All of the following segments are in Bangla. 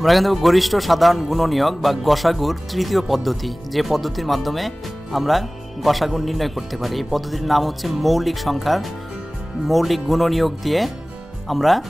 আমরা কিন্তু গরিষ্ঠ, সাধারণ গুণনীয়ক বা গসাগুর তৃতীয় পদ্ধতি, যে পদ্ধতির মাধ্যমে আমরা গসাগুণ নির্ণয় করতে পারি। এই পদ্ধতির নাম হচ্ছে মৌলিক সংখ্যার, মৌলিক গুণনীয়ক দিয়ে আমরা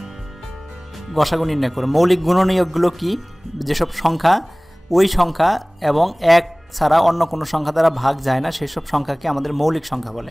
গসাগু নির্ণয় করি। মৌলিক গুণনীয়কগুলো কি? যেসব সংখ্যা, ওই সংখ্যা এবং এক ছাড়া অন্য কোনো সংখ্যা দ্বারা ভাগ যায় না, সেসব সংখ্যাকে আমাদের মৌলিক সংখ্যা বলে।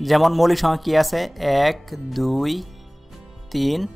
যেমন মৌলিক সংখ্যা কী আছে? এক, দুই, তিন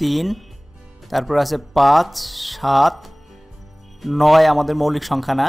তিন, তারপর আছে পাঁচ, সাত, নয় আমাদের মৌলিক সংখ্যা না,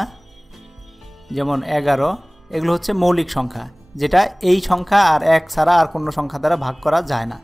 যেমন এগারো, এগুলো হচ্ছে মৌলিক সংখ্যা, যেটা এই সংখ্যা আর এক ছাড়া আর কোনো সংখ্যা দ্বারা ভাগ করা যায় না।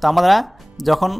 তো আমরা যখন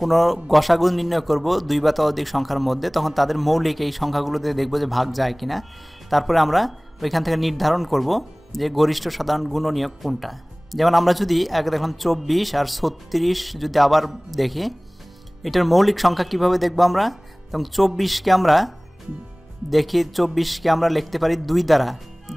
কোনো গসাগুণ নির্ণয় করব দুই বা ততোধিক সংখ্যার মধ্যে, তখন তাদের মৌলিক এই সংখ্যাগুলোতে দেখব যে ভাগ যায় কিনা। তারপরে আমরা ওইখান থেকে নির্ধারণ করব যে গরিষ্ঠ সাধারণ গুণনীয়ক কোনটা। যেমন আমরা যদি আগে দেখুন চব্বিশ আর ছত্রিশ যদি আবার দেখি এটার মৌলিক সংখ্যা কীভাবে দেখব আমরা? তখন চব্বিশকে আমরা দেখি, চব্বিশকে আমরা লিখতে পারি দুই দ্বারা।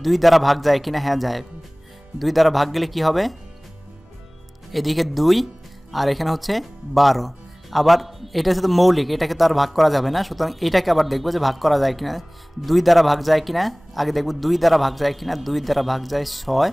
দুই দ্বারা ভাগ যায় কিনা? হ্যাঁ যায়। দুই দ্বারা ভাগ গেলে কি হবে? এদিকে দুই, আর এখানে হচ্ছে বারো। আবার এটা হচ্ছে তো মৌলিক, এটাকে তো আর ভাগ করা যাবে না। সুতরাং এটাকে আবার দেখব যে ভাগ করা যায় কিনা। দুই দ্বারা ভাগ যায় কিনা? আগে দেখব দুই দ্বারা ভাগ যায় কিনা? দুই দ্বারা ভাগ যায় ছয়।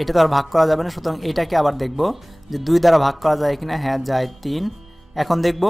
এটা তো আর ভাগ করা যাবে না। সুতরাং এটাকে আবার দেখব যে দুই দ্বারা ভাগ করা যায় কিনা? হ্যাঁ যায় তিন। এখন দেখব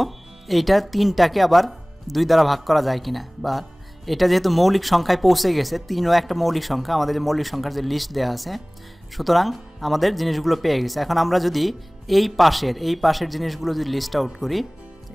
এইটা তিনটাকে আবার দুই দ্বারা ভাগ করা যায় কিনা। বা এটা যেহেতু মৌলিক সংখ্যায় পৌঁছে গেছে, তিনও একটা মৌলিক সংখ্যা, আমাদের যে মৌলিক সংখ্যার যে লিস্ট দেওয়া আছে, সুতরাং আমাদের জিনিসগুলো পেয়ে গেছে। এখন আমরা যদি এই পাশের এই পাশের জিনিসগুলো যদি লিস্ট আউট করি,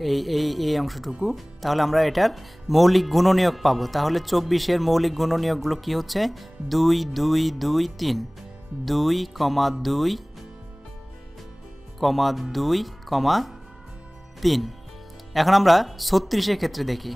এই এই এই অংশটুকু, তাহলে আমরা এটার মৌলিক গুণনীয়ক পাবো। তাহলে চব্বিশের মৌলিক গুণনীয়কগুলো কি হচ্ছে? দুই দুই দুই, তিন। দুই, কমা দুই কমা দুই, কমা তিন। এখন আমরা ছত্রিশের ক্ষেত্রে দেখি।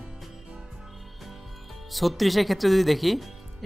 ছত্রিশের ক্ষেত্রে যদি দেখি,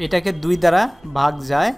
এটাকে দুই দ্বারা ভাগ যায়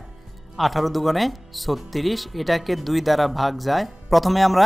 আঠারো দুগুণে ছত্রিশ, এটাকে দুই দ্বারা ভাগ যায়, প্রথমে আমরা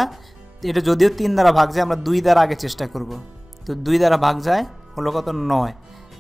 এটা যদিও তিন দ্বারা ভাগ যায়, আমরা দুই দ্বারা আগে চেষ্টা করব। তো দুই দ্বারা ভাগ যায় হলো কত? নয়।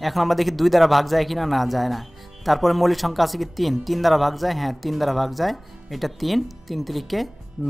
এখন আমরা দেখি দুই দ্বারা ভাগ যায় কি না না, যায় না। তারপরে মৌলিক সংখ্যা আছে কি তিন? তিন দ্বারা ভাগ যায় হ্যাঁ তিন দ্বারা ভাগ যায়। এটা তিন তিন তিরিকে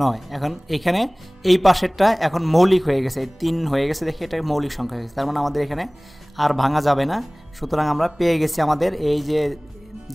নয়। এখন এখানে এই পাশেরটা এখন মৌলিক হয়ে গেছে তিন হয়ে গেছে দেখে এটা মৌলিক সংখ্যা হয়ে গেছে। তার মানে আমাদের এখানে আর ভাঙা যাবে না। সুতরাং আমরা পেয়ে গেছি আমাদের এই যে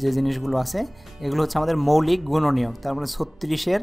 যে জিনিসগুলো আছে, এগুলো হচ্ছে আমাদের মৌলিক গুণনীয়ক। তার মানে ছত্রিশের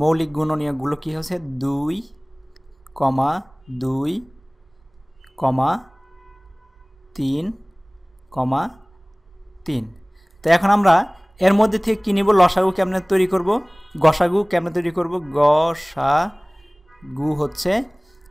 মৌলিক গুণনীয়কগুলো কী হচ্ছে? দুই কমা দুই কমা তিন কমা তিন। তো এখন আমরা এর মধ্যে থেকে কী নিব? লসাগু কেমনে তৈরি করব? গসাগু কেমনে তৈরি করব? গসা গু হচ্ছে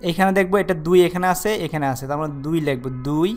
এখানে দেখব, এটা দুই এখানে আছে এখানে আছে। তার মানে দুই লিখব, দুই।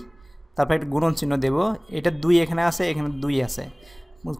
তারপর একটা গুণন চিহ্ন দেব। এটা দুই এখানে আছে, এখানে দুই আছে।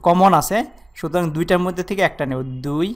কমন আছে, সুতরাং দুইটার মধ্যে থেকে একটা নেব, দুই।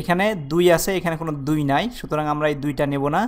এখানে দুই আছে, এখানে কোনো দুই নাই, সুতরাং আমরা এই দুইটা নেব না।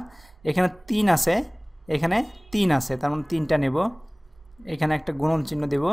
এখানে তিন আছে, এখানে তিন আছে, তার মানে তিনটা নেব। এখানে একটা গুণন চিহ্ন দেব।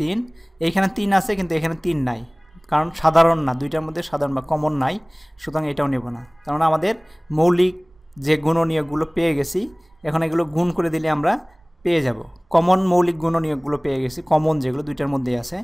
তিন। এইখানে তিন আছে, কিন্তু এখানে তিন নাই। কারণ সাধারণ না, দুইটার মধ্যে সাধারণ বা কমন নাই, সুতরাং এটাও নেব না। কারণ আমাদের মৌলিক যে গুণনীয়কগুলো পেয়ে গেছি, এখন এগুলো গুণ করে দিলে আমরা পেয়ে যাব। কমন মৌলিক গুণনীয়কগুলো পেয়ে গেছি কমন যেগুলো দুইটার মধ্যেই আছে,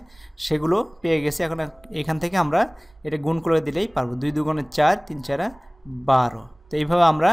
সেগুলো পেয়ে গেছি। এখন এখান থেকে আমরা এটা গুণ করে দিলেই পারব। দুই দুগুণে চার, তিন চারা বারো। তো এইভাবে আমরা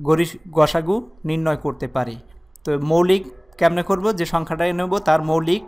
গরি গসাগু নির্ণয় করতে পারি। তো মৌলিক কেমনে করব? যে সংখ্যাটাই নেব, তার মৌলিক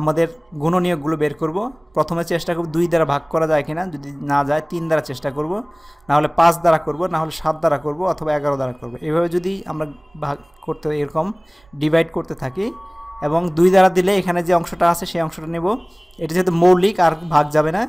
আমাদের গুণনীয়কগুলো বের করব। প্রথমে চেষ্টা করব দুই দ্বারা ভাগ করা যায় কিনা। যদি না যায়, তিন দ্বারা চেষ্টা করব। না হলে পাঁচ দ্বারা করব না হলে সাত দ্বারা করব অথবা এগারো দ্বারা করব। এভাবে যদি আমরা ভাগ করতে, এরকম ডিভাইড করতে থাকি এবং দুই দ্বারা দিলে এখানে যে অংশটা আছে, সেই অংশটা নেব। এটা যেহেতু মৌলিক, আর ভাগ যাবে না।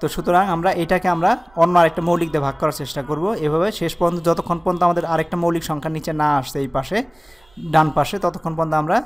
তো সুতরাং আমরা এটাকে আমরা অন্য আরেকটা মৌলিক দিয়ে ভাগ করার চেষ্টা করব। এভাবে শেষ পর্যন্ত, যতক্ষণ পর্যন্ত আমাদের আরেকটা মৌলিক সংখ্যা নিচে না আসছে এই পাশে, ডান পাশে, ততক্ষণ পর্যন্ত আমরা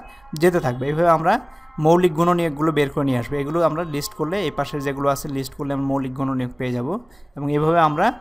যেতে থাকব। এইভাবে আমরা মৌলিক গুণনীয়কগুলো বের করে নিয়ে আসব। এগুলো আমরা লিস্ট করলে এই পাশের যেগুলো আছে লিস্ট করলে আমরা মৌলিক গুণনীয়ক পেয়ে যাব। এবং এভাবে আমরা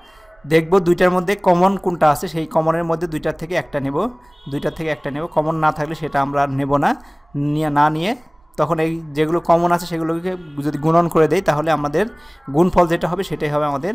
দেখব দুইটার মধ্যে কমন কোনটা আছে, সেই কমনের মধ্যে দুইটার থেকে একটা নেব। দুইটার থেকে একটা নেব। কমন না থাকলে সেটা আমরা নেব না। নিয়ে না নিয়ে তখন এই যেগুলো কমন আছে সেগুলোকে যদি গুণন করে দেই তাহলে আমাদের গুণফল যেটা হবে সেটাই হবে আমাদের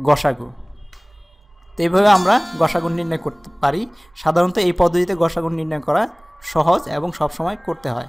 গসাগু। তো এইভাবে আমরা গসাগুণ নির্ণয় করতে পারি। সাধারণত এই পদ্ধতিতে গসাগুণ নির্ণয় করা সহজ এবং সবসময় করতে হয়।